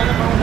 Dala mo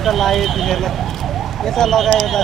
यता लाए तिनीहरूलाई कैसा लगायो यता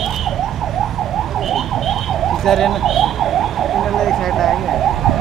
बिचारेन तिनीहरूलाई एक साइड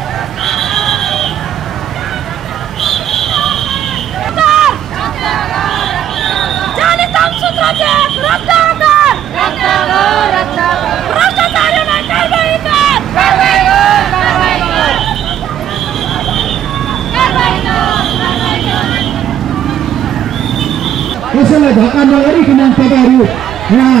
कसैलाई धक्का नगरिकन तपाईँहरू यहाँ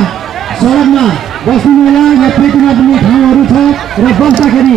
सडकमा बस्नु होला या पेटमा पनि ठाउँहरू छ र बस्दाखेरि